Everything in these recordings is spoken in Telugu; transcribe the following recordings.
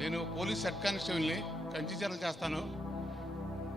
నేను పోలీస్ సెట్ క్రిస్టియన్ని కంచిచర్లు చేస్తాను.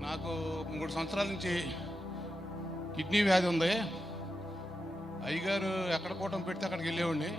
నాకు మూడు సంవత్సరాల నుంచి కిడ్నీ వ్యాధి ఉంది. అయ్యగారు ఎక్కడ కూటం పెడితే అక్కడికి వెళ్ళేవాడిని.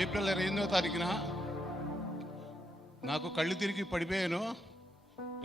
ఏప్రిల్ ఇరవై ఎనిమిదో తారీఖున నాకు కళ్ళు తిరిగి పడిపోయాను.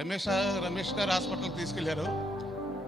రమేష్ రమేష్ గారు హాస్పిటల్కి తీసుకెళ్ళారు.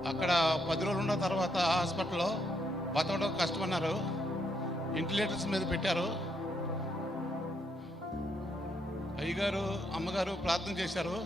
అక్కడ పది రోజులు ఉన్న తర్వాత ఆ హాస్పిటల్లో బతకడం కష్టమన్నారు. వెంటిలేటర్స్ మీద పెట్టారు. అయ్యగారు అమ్మగారు ప్రార్థన చేశారు.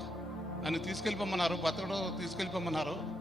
నన్ను తీసుకెళ్ళిపోమన్నారు బతకడం తీసుకెళ్ళిపోమన్నారు.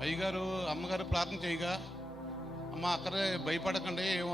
అయ్యగారు అమ్మగారు ప్రార్థన చేయగా అమ్మ అక్కడే భయపడకండి ఏం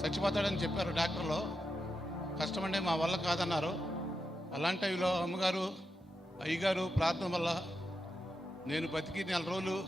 చచ్చిపోతాడని చెప్పారు డాక్టర్లు. కష్టమండి మా వల్ల కాదన్నారు. అలాంటి టైంలో అమ్మగారు అయ్యగారు ప్రార్థన వల్ల నేను బతికి నెల రోజులు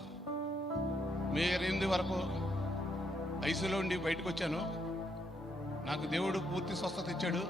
మే ఎనిమిది వరకు ఐసీలో ఉండి బయటకు వచ్చాను. నాకు దేవుడు పూర్తి స్వస్థత ఇచ్చాడు.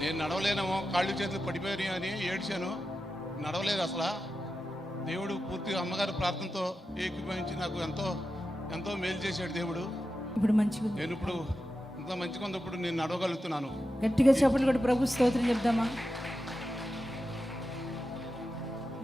నేను నడవలేనేమో కాళ్ళు చేతులు పడిపోయాయి అని ఏడ్చాను. నడవలేదు అసలు. దేవుడు పూర్తి అమ్మగారి ప్రార్థనతో ఏకీభవించి నాకు ఎంతో ఎంతో మేలు చేశాడు దేవుడు. ఇప్పుడు మంచిగా నేను ఇప్పుడు ఇంత మంచిగా ఉంది ఇప్పుడు నేను నడవగలుగుతున్నాను. గట్టిగా చెప్పలు కూడా ప్రభు స్తోత్రం చెప్దామా?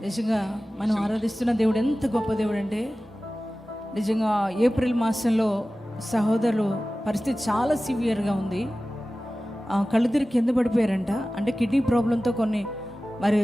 నిజంగా మనం ఆరాధిస్తున్న దేవుడు ఎంత గొప్ప దేవుడు అంటే నిజంగా ఏప్రిల్ మాసంలో సహోదరులు పరిస్థితి చాలా సివియర్గా ఉంది. కళ్ళుదిరి కళ్ళు తిరిగి కింద పడిపోయారంట. అంటే కిడ్నీ ప్రాబ్లంతో కొన్ని మరి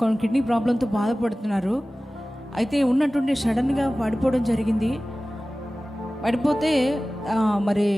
కొన్ని కిడ్నీ ప్రాబ్లంతో బాధపడుతున్నారు. అయితే ఉన్నట్టుండి సడన్గా పడిపోవడం జరిగింది. పడిపోతే మరి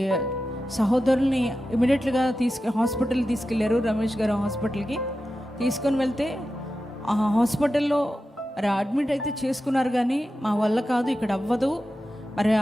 సహోదరుల్ని ఇమీడియట్గా తీసుకు హాస్పిటల్ తీసుకెళ్ళారు రమేష్ గారు హాస్పిటల్కి. తీసుకొని వెళ్తే ఆ హాస్పిటల్లో మరి అడ్మిట్ అయితే చేసుకున్నారు కానీ మా వల్ల కాదు ఇక్కడ అవ్వదు. మరి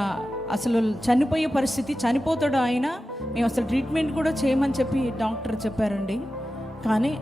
అసలు చనిపోయే పరిస్థితి చనిపోతాడు ఆయన. మేము అసలు ట్రీట్మెంట్ కూడా చేయమని చెప్పి డాక్టర్ చెప్పారండి. కానీ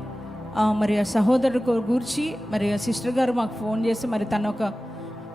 మరి ఆ సహోదరుడు గురించి గూర్చి మరి ఆ సిస్టర్ గారు మాకు ఫోన్ చేసి మరి తన ఒక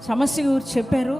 సమస్య గురించి చెప్పారు.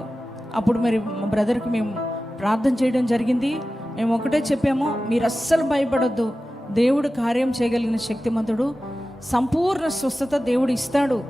అప్పుడు మరి మా బ్రదర్కి మేము ప్రార్థన చేయడం జరిగింది. మేము ఒకటే చెప్పాము మీరు అస్సలు భయపడొద్దు. దేవుడు కార్యం చేయగలిగిన శక్తిమంతుడు. సంపూర్ణ స్వస్థత దేవుడు ఇస్తాడు.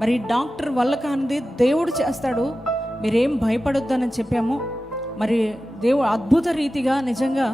మరి డాక్టర్ వల్ల కానిది దేవుడు చేస్తాడు. మీరేం భయపడొద్దని చెప్పాము. మరి దేవుడు అద్భుత రీతిగా నిజంగా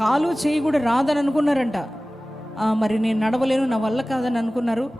కాలు చేయి కూడా రాదని అనుకున్నారంట మరి నేను నడవలేను నా వల్ల కాదని అనుకున్నారు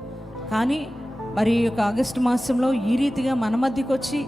కానీ మరి ఈ యొక్క ఆగస్టు మాసంలో ఈ రీతిగా మన మధ్యకి వచ్చి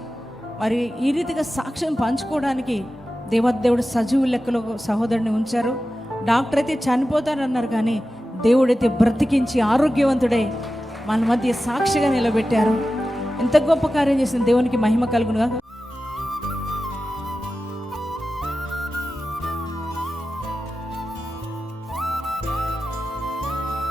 మరి ఈ రీతిగా సాక్ష్యం పంచుకోవడానికి దేవదేవుడు సజీవు లెక్కలో సహోదరుని ఉంచారు. డాక్టర్ అయితే చనిపోతారన్నారు కానీ దేవుడైతే బ్రతికించి ఆరోగ్యవంతుడై మన మధ్య సాక్షిగా నిలబెట్టారు. ఎంత గొప్ప కార్యం చేసిన దేవునికి మహిమ కలుగునుగా